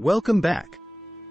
Welcome back.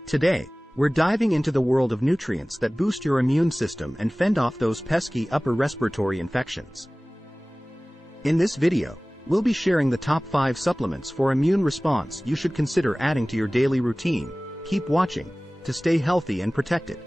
Today, we're diving into the world of nutrients that boost your immune system and fend off those pesky upper respiratory infections. In this video, we'll be sharing the top 5 supplements for immune response you should consider adding to your daily routine. Keep watching to stay healthy and protected.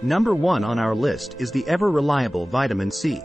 Number 1 on our list is the ever-reliable vitamin C.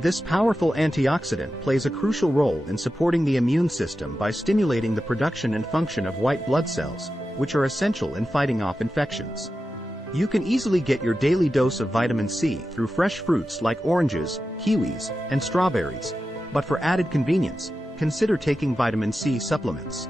This powerful antioxidant plays a crucial role in supporting the immune system by stimulating the production and function of white blood cells, which are essential in fighting off infections. You can easily get your daily dose of vitamin C through fresh fruits like oranges, kiwis, and strawberries, but for added convenience, consider taking vitamin C supplements.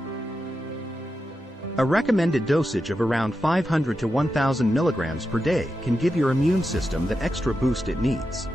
A recommended dosage of around 500 to 1000 milligrams per day can give your immune system that extra boost it needs.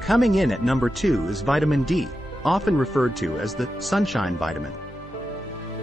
Coming in at number 2 is vitamin D, often referred to as the sunshine vitamin.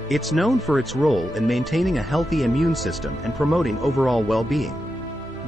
It's known for its role in maintaining a healthy immune system and promoting overall well-being.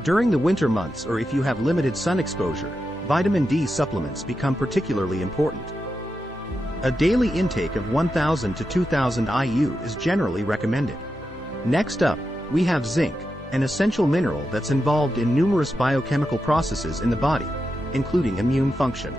During the winter months or if you have limited sun exposure, vitamin D supplements become particularly important. A daily intake of 1000 to 2000 IU is generally recommended. Next up, we have zinc, an essential mineral that's involved in numerous biochemical processes in the body, including immune function.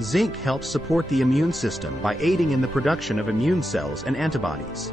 Zinc helps support the immune system by aiding in the production of immune cells and antibodies.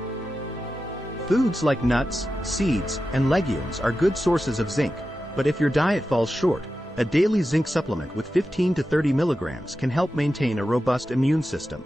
Foods like nuts, seeds, and legumes are good sources of zinc, but if your diet falls short, a daily zinc supplement with 15 to 30 milligrams can help maintain a robust immune system.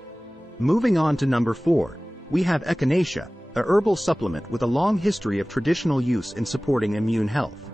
Moving on to number 4, we have echinacea, a herbal supplement with a long history of traditional use in supporting immune health.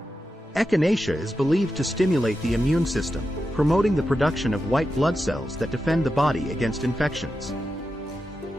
Echinacea is believed to stimulate the immune system, promoting the production of white blood cells that defend the body against infections.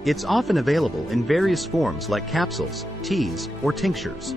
It's often available in various forms like capsules, teas, or tinctures.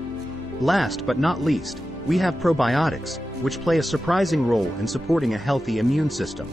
Last but not least, we have probiotics, which play a surprising role in supporting a healthy immune system.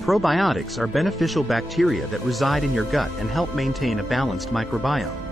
Probiotics are beneficial bacteria that reside in your gut and help maintain a balanced microbiome.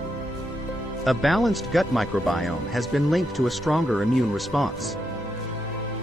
A balanced gut microbiome has been linked to a stronger immune response.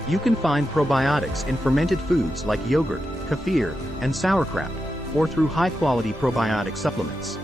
You can find probiotics in fermented foods like yogurt, kefir, and sauerkraut, or through high-quality probiotic supplements.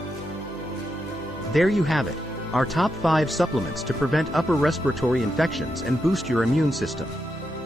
There you have it, our top 5 supplements to prevent upper respiratory infections and boost your immune system.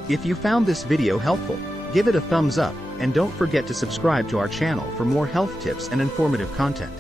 If you found this video helpful, give it a thumbs up, and don't forget to subscribe to our channel for more health tips and informative content.